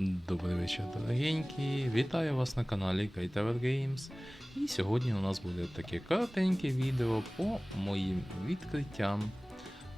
Добрий вечір, дорогенькі. Вітаю вас на каналі Kitever Games. І сьогодні у нас буде таке коротеньке відео по моїм відкриттям.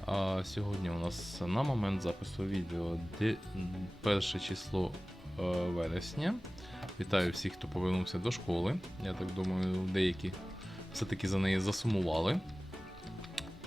А сьогодні у нас на момент запису відео де- перше число е, вересня. Вітаю всіх, хто повернувся до школи. Я так думаю, деякі все-таки за неї засумували.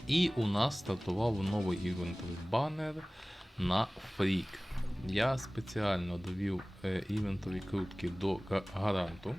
І у нас стартував новий івентовий банер на Freak. Я спеціально довів е, івентові крутки до гаранту.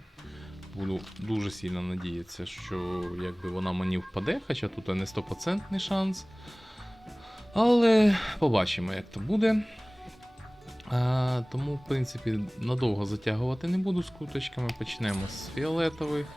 Буду дуже сильно надіятися, що якби вона мені впаде, хоча тут не 100% шанс. Але побачимо, як то буде. А, тому, в принципі, надовго затягувати не буду з круточками. Почнемо з фіолетових,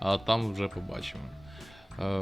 а там вже побачимо. Е,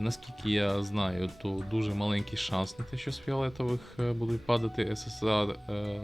наскільки я знаю, то дуже маленький шанс на те, що з фіолетових е, будуть падати СССР е,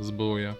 зброя.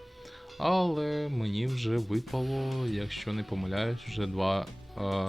Але мені вже випало, якщо не помиляюсь, вже два,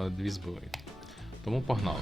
дві зброї. Тому погнали.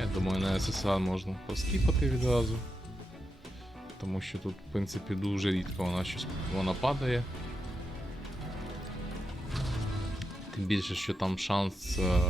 Я думаю, на СССР можна поскіпати відразу. Тому що тут, в принципі, дуже рідко вона щось вона падає. Тим більше, що там шанс е,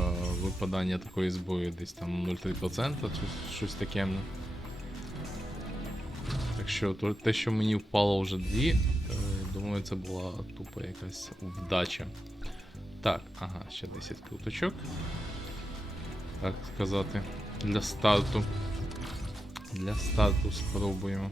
випадання такої зброї десь там 0,3%, чи щось таке. Так що то- те, що мені впало вже дві, е, думаю, це була тупо якась вдача. Так, ага, ще 10 круточок. Так сказати. Для старту. Для старту спробуємо.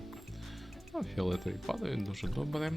Ну, фіолетові падають дуже добре.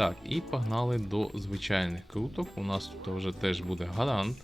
Так, і погнали до звичайних круток. У нас тут вже теж буде гарант.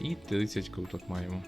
І 30 круток маємо.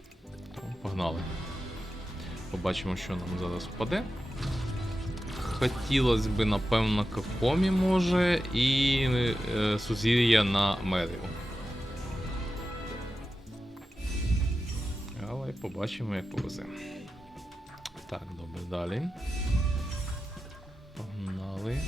Тому погнали. Побачимо, що нам зараз впаде. Хотілося б, напевно, Кокомі може і е, Сузір'я на Меріл. Але побачимо, як повезе. Так, добре, далі. Погнали.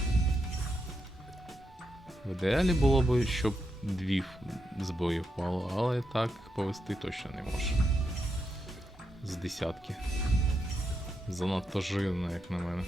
В ідеалі було б, щоб дві зброї впало, але так повести точно не може. З десятки. Занадто жирно, як на мене.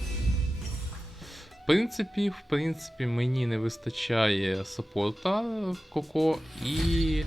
В принципі, в принципі, мені не вистачає саппорта Коко і.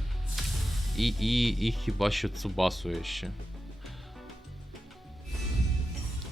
І, і, і хіба що Цубасу ще.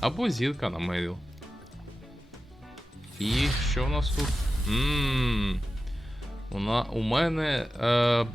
Або зірка на Меріл. І що в нас тут? Ммм. Вона у мене е,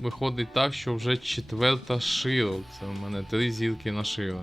виходить так, що вже четверта широ. Це у мене три зірки на широ.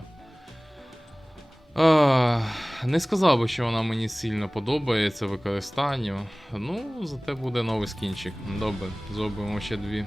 А, не сказав би, що вона мені сильно подобається використанню. Ну, зате буде новий скінчик. Добре, зробимо ще дві.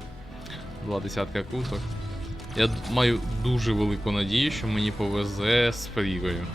Два десятка круток. Я маю дуже велику надію, що мені повезе з фрігою.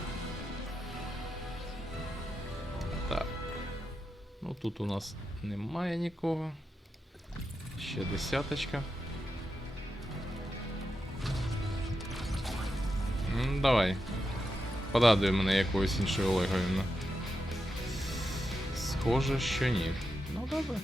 Тут у нас немає нікого. Ще десяточка. М, Давай. Порадуй мене якоюсь іншою Олегові. Схоже, що ні. Ну добре.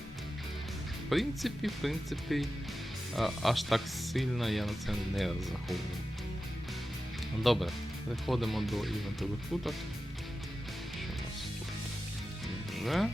В принципі, в принципі, аж так сильно я на це не розраховував. Добре, переходимо до івентових футок. Що у нас тут? Вже.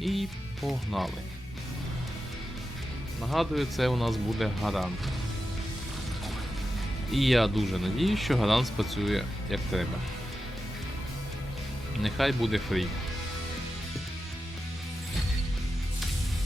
І погнали. Нагадую, це у нас буде гарант. І я дуже надію, що гарант спрацює як треба. Нехай буде фрі.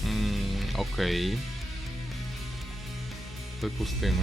М, Окей. Припустимо.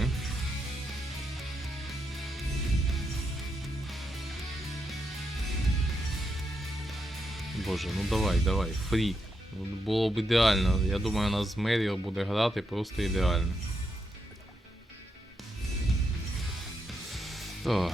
Боже, ну давай, давай, фрі. Ну, Було б ідеально. Я думаю, у нас з Меріл буде грати просто ідеально. Ох.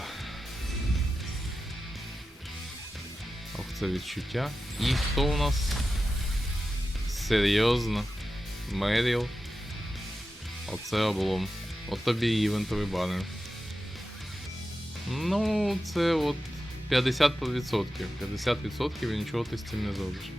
Ох, це відчуття. І хто у нас? Серйозно. Меріл. Оце облом. От тобі івентовий банер. Ну, це от 50%. 50% і нічого ти з цим не зробиш.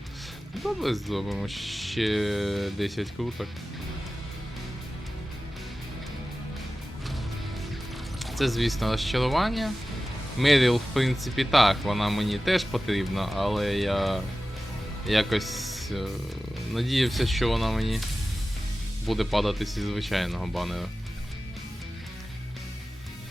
Добре, зробимо ще 10 круток. Це, звісно, розчарування. Меріл, в принципі, так, вона мені теж потрібна, але я якось е, надіявся, що вона мені буде падати зі звичайного банера.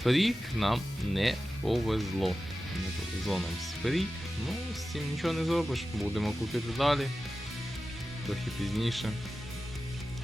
Фрік нам не повезло. Повезло нам. Ну, з цим нічого не зробиш. Будемо купити далі. Трохи пізніше.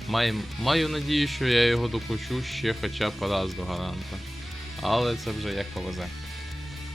Маю, маю надію, що я його докручу ще хоча б раз до гаранта. Але це вже як повезе.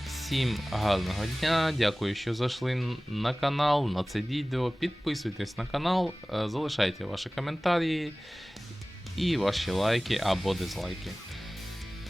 Всім гарного дня, дякую, що зайшли на канал, на це відео. Підписуйтесь на канал, е, залишайте ваші коментарі і ваші лайки або дизлайки.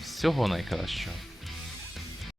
Всього найкращого.